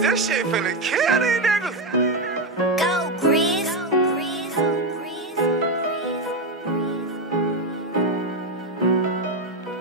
That shit finna kill these niggas. Go, Grizz.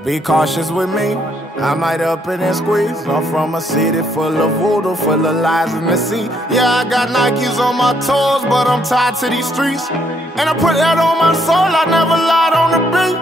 Be cautious with me. I might up it and squeeze. I'm from a city full of voodoo, full of lies in the sea. Yeah, I got Nikes on my toes, but I'm tied to these streets. And I put that on my soul, I never lied on the beat.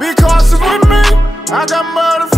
Be cautious with me. I got murder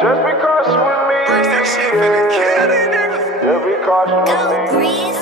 Just be cautious with me. That shit finna kill these niggas. Just be cautious Go, with me. Grizz.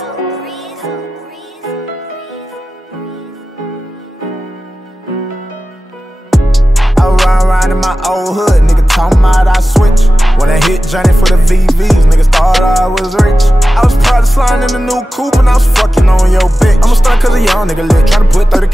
I ride around in my old hood, nigga talking about I switch. When I hit Johnny for the VVs, niggas thought I was rich. I was proud of sliding in the new coupe and I was fucking on your bitch. I'ma start cause a young nigga lit, tryna put 30k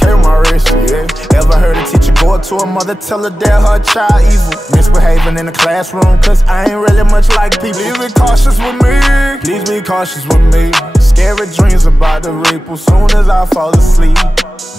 to a mother, tell her that her child evil? Misbehaving in the classroom, cause I ain't really much like people. Please be cautious with me, please be cautious with me. Scary dreams about the reaper soon as I fall asleep.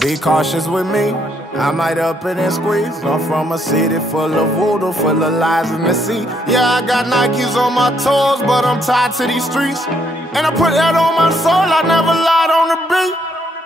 Be cautious with me. I might up it and squeeze. I'm from a city full of voodoo, full of lies in the sea. Yeah, I got Nikes on my toes, but I'm tied to these streets. And I put that on my soul, I never lied on the beat.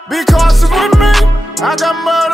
Be cautious with me. I got murder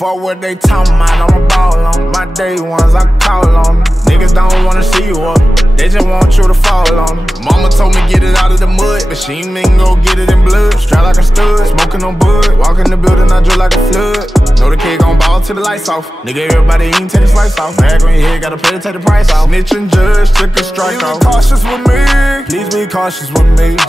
For what they talking about, I'ma ball on My day ones, I call on them. Niggas don't wanna see you up, they just want you to fall on them. Mama told me get it out of the mud, but she ain't mean go get it in blood. Strap like a stud, smoking on bud. Walk in the building, I drill like a flood. Know the kid gon' ball till the lights off. Nigga, everybody eating till the slice off. Bag on your head, gotta pay to take the price off. Snitch and judge took a strike off. Be cautious with me, please be cautious with me.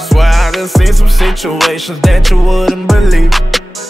Swear I done seen some situations that you wouldn't believe.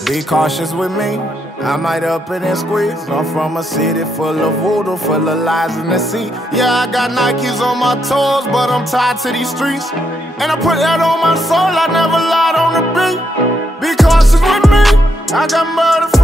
Be cautious with me. I might up it and squeeze. I'm from a city full of voodoo, full of lies in the sea. Yeah, I got Nikes on my toes, but I'm tied to these streets. And I put that on my soul, I never lied on the beat. Be cautious with me. I got murder.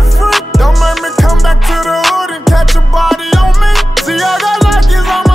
Don't make me come back to the hood and catch a body on me. See, I got Nikes on